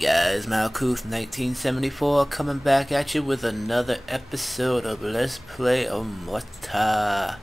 guys, Malkuth 1974 coming back at you with another episode of Let's Play Omerta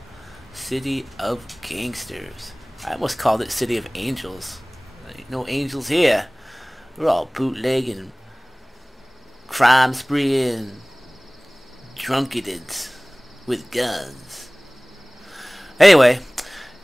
City of Gangsters. I almost called it City of Angels. Ain't no angels here. We're all bootlegging, crime spreeing, drunkardeds with guns. Anyway,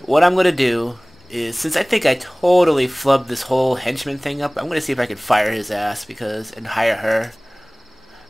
what I'm going to do is since I think I totally flubbed this whole henchman thing up, I'm going to see if I can fire his ass because and hire her.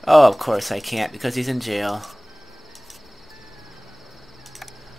Oh, of course I can't because he's in jail.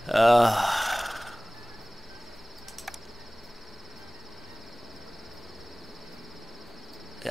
Uh,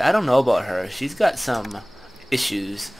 I don't know about her. She's got some issues.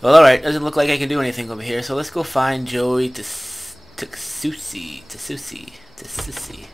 Well, alright. Doesn't look like I can do anything over here. So let's go find Joey to Susi, to Susi.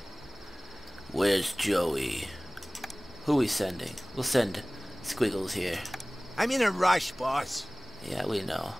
Where's Joey? Who we sending? We'll send Squiggles here. I'm in a rush, boss. Yeah, we know.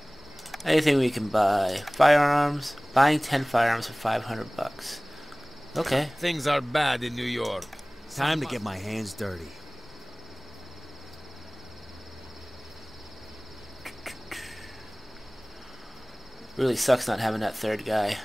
Anything we can buy. Firearms. Buying 10 firearms for 500 bucks. Okay. Things are bad in New York. Time to get my hands dirty. Really sucks not having that third guy.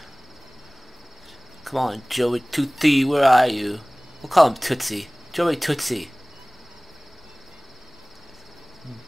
Come on, Joey Tootsie, where are you? We'll call him Tootsie. Joey Tootsie.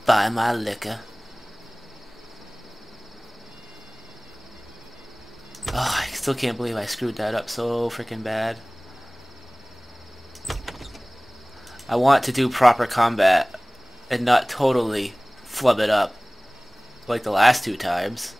Buy my liquor. Oh, I still can't believe I screwed that up so freaking bad. I want to do proper combat and not totally flub it up like the last two times.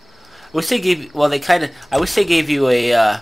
I wish they gave well they kind of I wish they gave you a uh,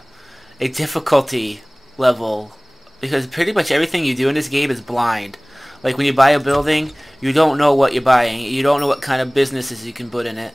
a difficulty level because pretty much everything you do in this game is blind. Like when you buy a building, you don't know what you're buying. You don't know what kind of businesses you can put in it.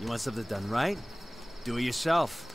You want something done right? Do it yourself.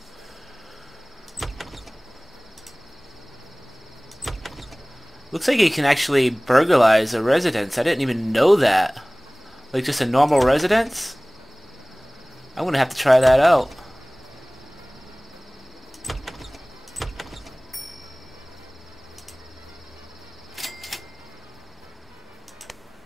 Looks like you can actually burglarize a residence. I didn't even know that. Like just a normal residence? I'm gonna have to try that out.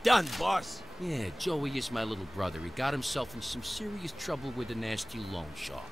Done, boss. Yeah, Joey is my little brother. He got himself in some serious trouble with a nasty loan shark.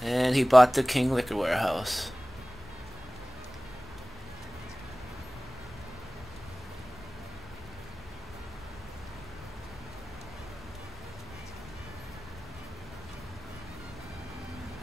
And he bought the King Liquor Warehouse.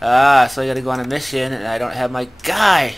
Ah, so I gotta go on a mission and I don't have my guy.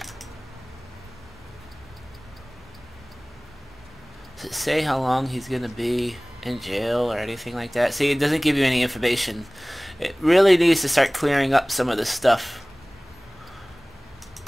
Does it say how long he's gonna be in jail or anything like that? See, it doesn't give you any information. It really needs to start clearing up some of this stuff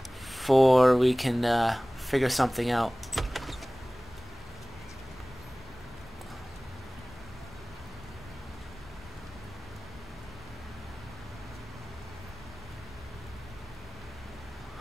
before we can uh, figure something out.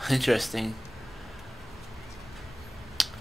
Interesting.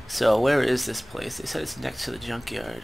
So, where is this place? They said it's next to the junkyard.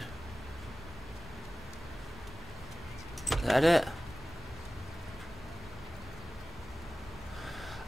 Is that it?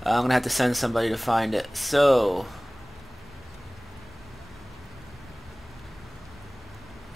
I'm gonna have to send somebody to find it. So...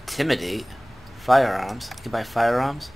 Intimidate? Firearms? You can buy firearms?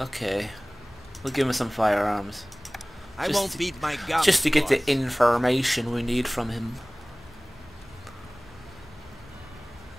Okay. We'll give him some firearms. I Just won't to- beat my gums, Just to get the information we need from him.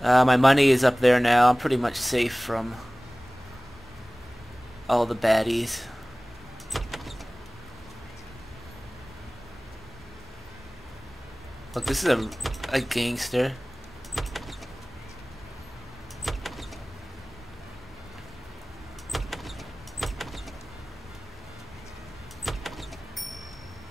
Uh, my money is up there now. I'm pretty much safe from all the baddies. Look, this is a, a gangster.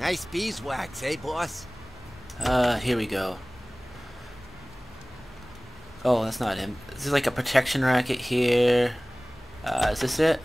Nice beeswax, eh, boss? Uh, here we go. Oh, that's not him. This is like a protection racket here. Uh, is this it?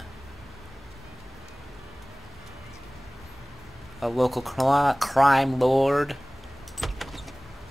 a local crime lord.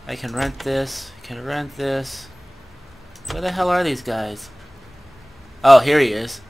I can rent this. I can rent this. Where the hell are these guys? Oh, here he is.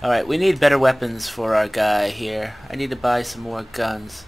Alright, we need better weapons for our guy here. I need to buy some more guns.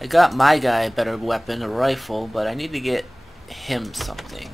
I got my guy a better weapon, a rifle, but I need to get him something.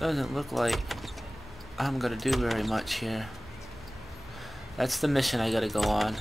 Doesn't look like I'm gonna do very much here. That's the mission I gotta go on.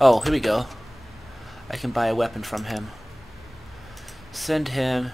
Oh, here we go. I can buy a weapon from him. Send him.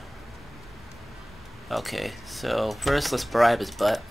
Okay, so first let's bribe his butt.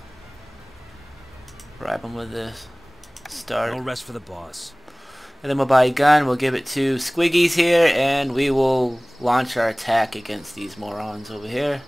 Bribe him with this. Start. No rest for the boss. And then we'll buy a gun, we'll give it to Squiggies here, and we will launch our attack against these morons over here.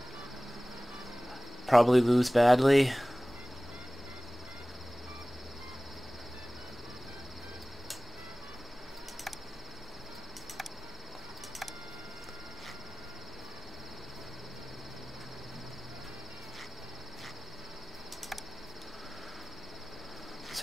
Probably lose badly.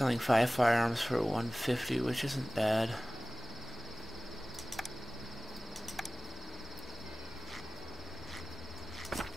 Selling five firearms for 150, which isn't bad.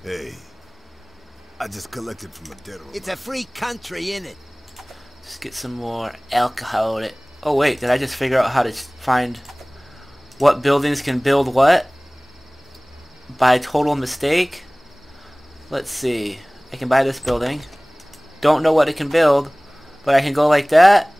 Hey, I just collected from a dead It's a free country, innit? Just get some more alcohol. It. Oh wait, did I just figure out how to find what buildings can build what? By total mistake? Let's see. I can buy this building. Don't know what it can build, but I can go like that,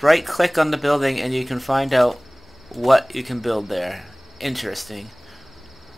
right click on the building, and you can find out what you can build there. Interesting.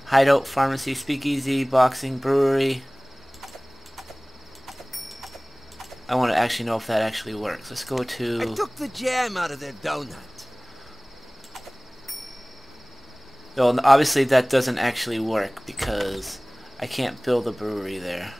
Hideout, pharmacy, speakeasy, boxing, brewery. I want to actually know if that actually works. Let's go to... I to... took the jam out of their donut. Well, obviously that doesn't actually work because I can't build a brewery there.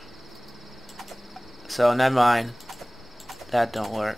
So never mind. That don't work.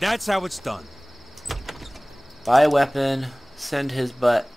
That's how it's done. Buy a weapon. Send his butt.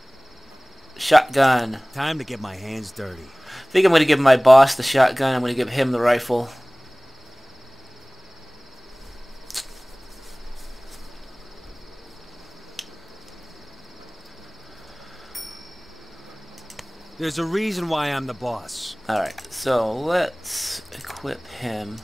Shotgun. Time to get my hands dirty. I think I'm going to give my boss the shotgun. I'm going to give him the rifle. There's a reason why I'm the boss. Alright, so let's equip him.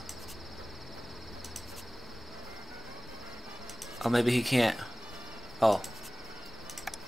Oh, maybe he can't. Oh.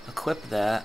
Equip that.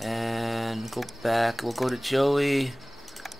And go back. We'll go to Joey.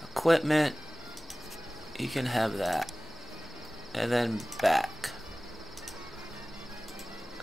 Equipment. You can have that. And then back.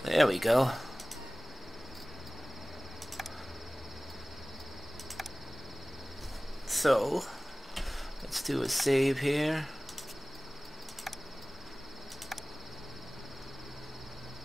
There we go. So, let's do a save here.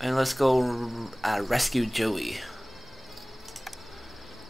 And let's go uh, rescue Joey.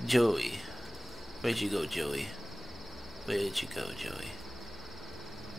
Joey. Where'd you go, Joey? Where'd you go, Joey?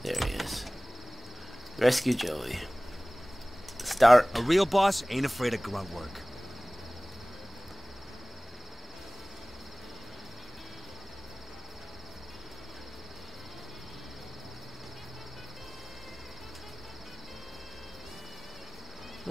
There he is. Rescue Joey. Start. A real boss ain't afraid of grunt work.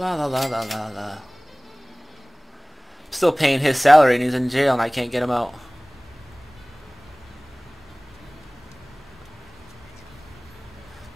La la la la la la. Still paying his salary and he's in jail and I can't get him out.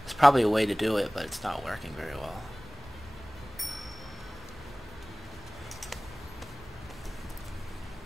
There's probably a way to do it, but it's not working very well.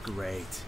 Great.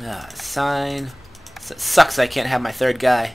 Ah, sign. Sucks I can't have my third guy.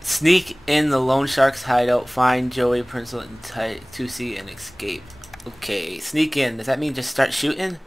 Sneak in the Loan Shark's hideout, find Joey, Prince and Tusi, and escape. Okay, sneak in. Does that mean just start shooting?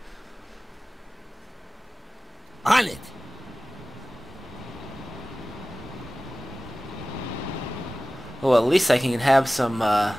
On it. Well, at least I can have some, uh...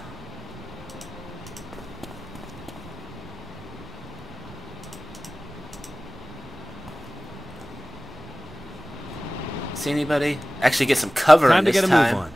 See anybody? Actually get some cover Time in to this get a time. move on.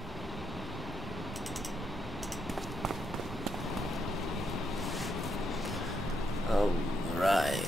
Alright.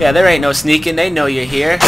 Yeah, there ain't no sneaking. They know you're here.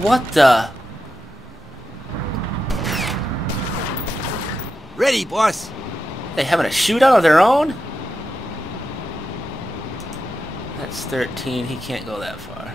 What the? Ready, boss. They having a shootout of their own? That's 13. He can't go that far.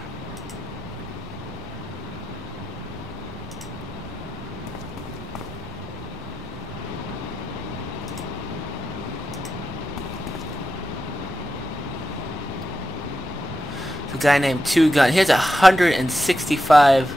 The guy named Two Gun. He has 165.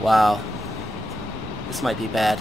Wow. This might be bad.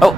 Oh,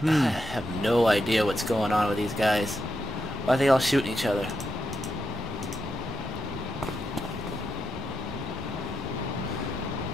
hmm. I have no idea what's going on with these guys. Why are they all shooting each other?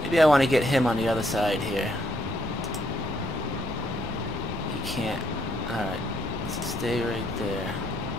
Maybe I want to get him on the other side here. He can't. Alright. So stay right there.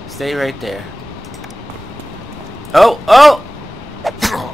Stay right there. Oh! Oh!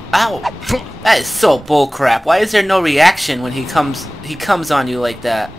Ow! That is so bullcrap. Why is there no reaction when he comes he comes on you like that?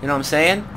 You know what I'm saying?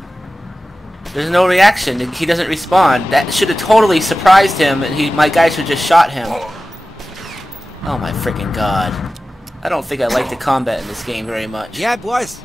There's no reaction. He doesn't respond. That should have totally surprised him, and he, my guy should just shot him. Oh my freaking god. I don't think I like the combat in this game very much. Yeah, boss.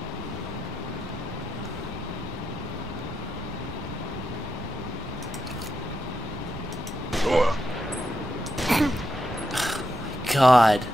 God.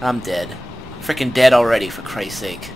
I'm dead. Freaking dead already, for Christ's sake.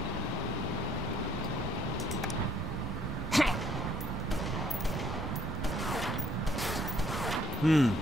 Hmm.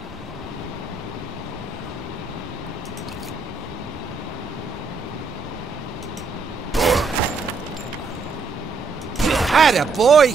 Atta boy.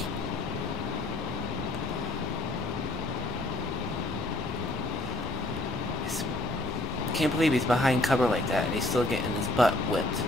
Can't believe he's behind cover like that and he's still getting his butt whipped.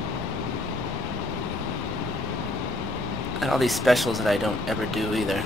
And all these specials that I don't ever do either.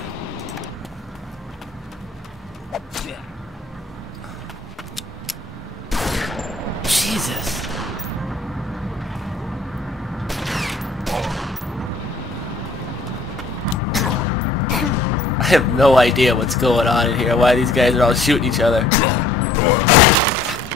I have no idea what's going on in here. Why these guys are all shooting each other.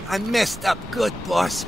I messed up good, boss.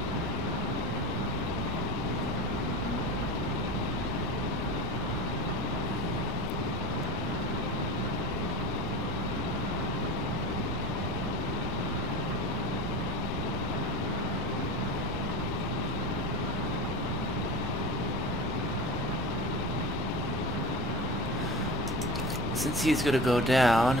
Since he's gonna go down,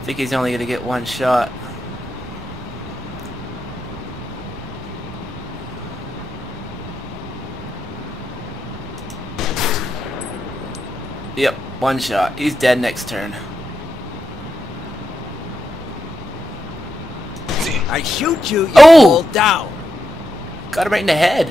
I think he's only gonna get one shot. Yep, one shot. He's dead next turn. I shoot you, you Oh! fall down. Got him right in the head.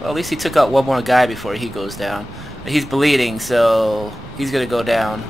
Well, at least he took out one more guy before he goes down. He's bleeding, so he's gonna go down.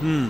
Hmm.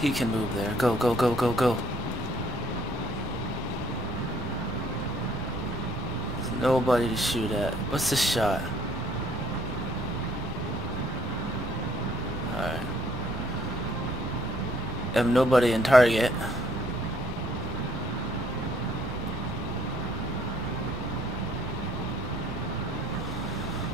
He can move there. Go, go, go, go, go. Nobody to shoot at. What's the shot? Alright. Have nobody in target.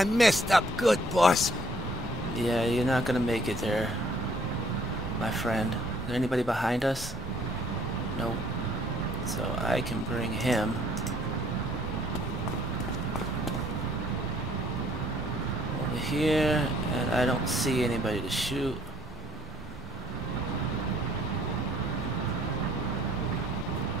I messed up good, boss. Yeah, you're not gonna make it there, my friend. Is there anybody behind us? Nope. So I can bring him. Over here, and I don't see anybody to shoot.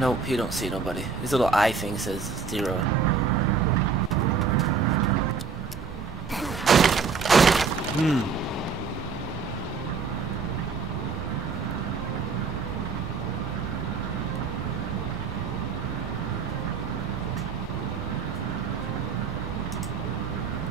Nope, you don't see nobody. His little eye thing says zero. Hmm.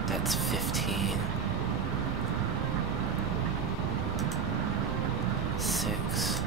That's 15. 6.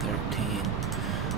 13.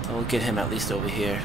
I'll get him at least over here.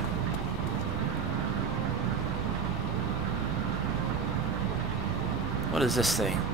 What is this thing?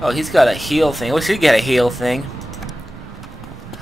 Oh, he's got a heal thing. We should get a heal thing.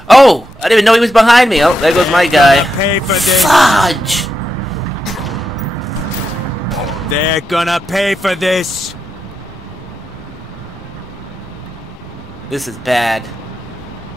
Oh! I didn't even know he was behind me. Oh, there goes my guy. Gonna pay for this. Fudge! They're gonna pay for this. This is bad.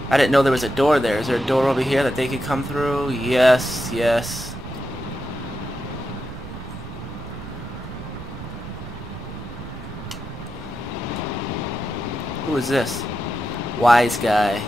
I didn't know there was a door there. Is there a door over here that they could come through? Yes, yes. Who is this? Wise guy.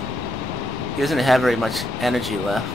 He doesn't have very much energy left.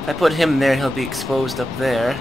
If I put him there, he'll be exposed up there.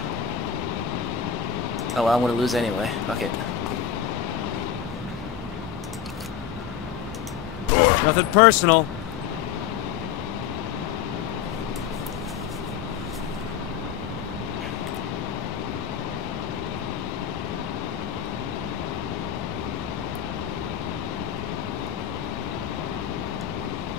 Oh, well, I'm gonna lose anyway. Fuck it. Nothing personal.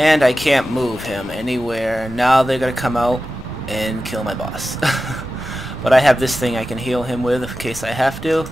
And I can't move him anywhere. Now they're gonna come out and kill my boss. but I have this thing I can heal him with in case I have to.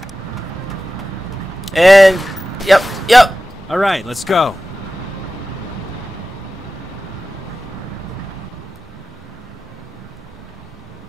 And, yep, yep. All right, let's go.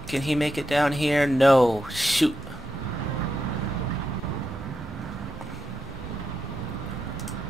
Can he make it down here? No. Shoot.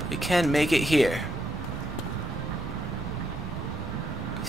We can make it here.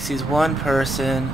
He sees one person.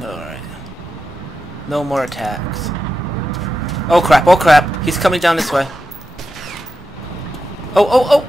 Alright. No more attacks. Oh crap, oh crap. He's coming down this way. Oh, oh, oh!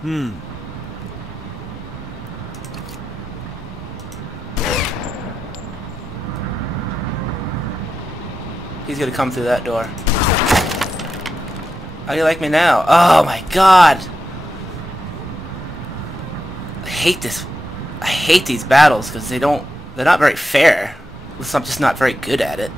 Hmm. He's gonna come through that door. How do you like me now? Oh my god! I hate this. I hate these battles because they don't. They're not very fair. Unless I'm just not very good at it.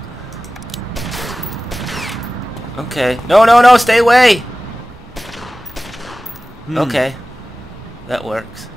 Okay. No, no, no! Stay away! Hmm. Okay. That works.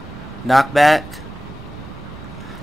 Knockback.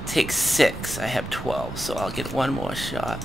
Take six. I have 12, so I'll get one more shot.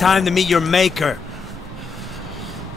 Time to meet your maker.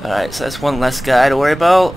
Alright, so that's one less guy to worry about.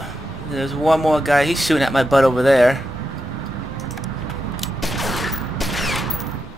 There's one more guy. He's shooting at my butt over there.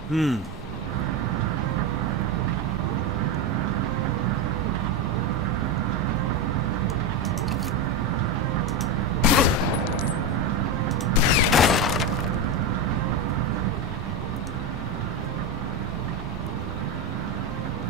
Hmm.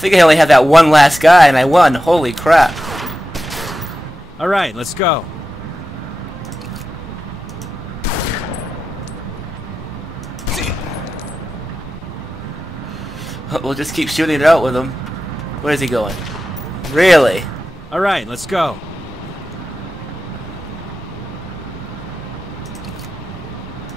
Think I only had that one last guy and I won. Holy crap. All right, let's go. We'll just keep shooting it out with him. Where is he going? Really? All right, let's go.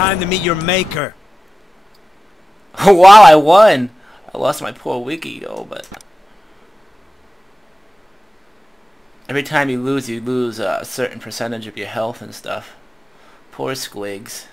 time to meet your maker. wow, I won. I lost my poor wiki though, but every time you lose, you lose a certain percentage of your health and stuff. Poor squigs.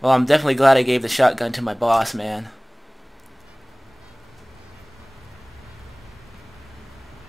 Well, I'm definitely glad I gave the shotgun to my boss, man.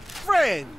Friend,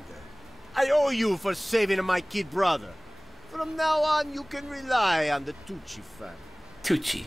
I owe you for saving my kid brother. From now on, you can rely on the Tucci family. Tucci.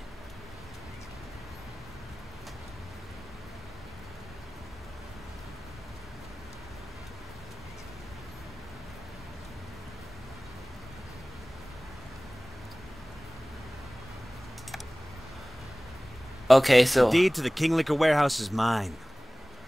Okay, so The Deed to the King Liquor Warehouse is mine.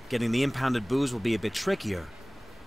Getting the impounded booze will be a bit trickier,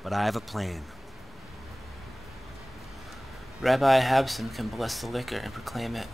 but I have a plan. Rabbi Habson can bless the liquor and proclaim it.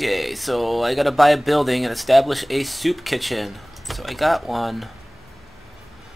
Okay, so I gotta buy a building and establish a soup kitchen. So I got one.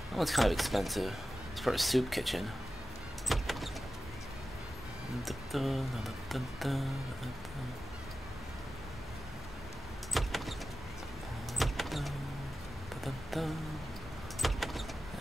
That one's kind of expensive. It's for a soup kitchen. I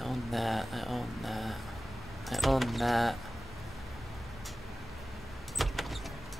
own that, I own that, I own that.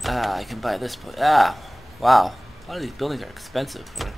Ah, I can buy this place. Ah, wow. A lot of these buildings are expensive for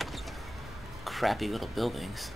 crappy little buildings.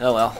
Oh well.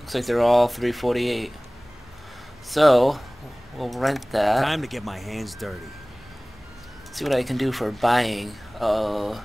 Looks like they're all 348. So, we'll rent that. Time to get my hands dirty. See what I can do for buying. Uh,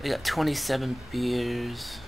they got 27 beers.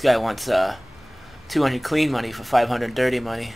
This guy wants uh, 200 clean money for 500 dirty money.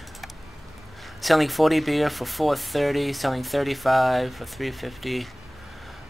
Selling 40 beer for 430, selling 35 for 350,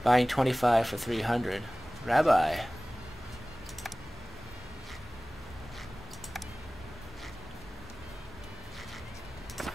buying 25 for 300. Rabbi.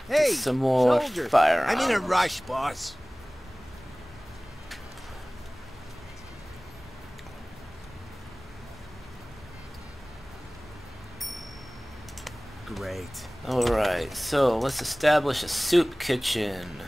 Hey, Some more soldier, firearms. I'm in a rush, boss. Great. Alright, so let's establish a soup kitchen.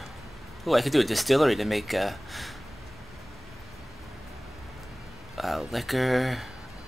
Oh, I could do a distillery to make uh, uh, liquor,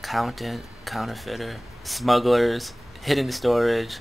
accountant, counterfeiter, smugglers, hidden storage.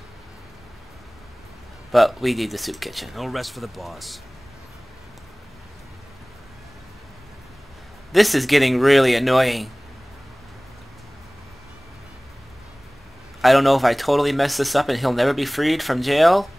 But we need the soup kitchen. No rest for the boss. This is getting really annoying. I don't know if I totally messed this up and he'll never be freed from jail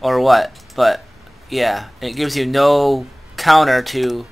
or what, but yeah, it gives you no counter to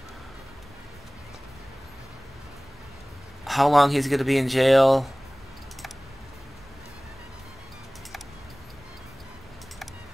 how long he's going to be in jail.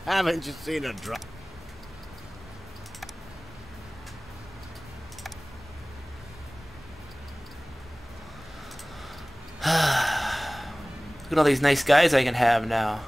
Haven't you seen a drop? Look at all these nice guys I can have now.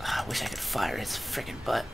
Ah, I wish I could fire his freaking butt.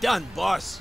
Done, boss.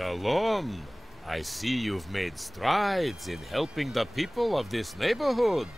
Shalom. I see you've made strides in helping the people of this neighborhood.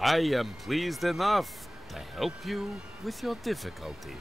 I am pleased enough to help you with your difficulties.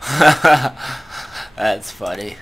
That's funny.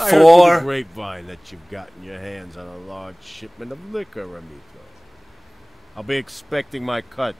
I Four. the grapevine that you've gotten your hands on a large shipment of liquor, amigo. I'll be expecting my cut.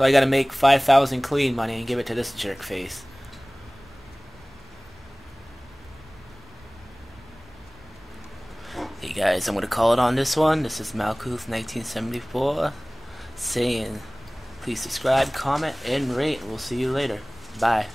So I gotta make 5,000 clean money and give it to this jerk face. Hey guys, I'm gonna call it on this one. This is Malkuth1974 saying please subscribe, comment, and rate. We'll see you later. Bye.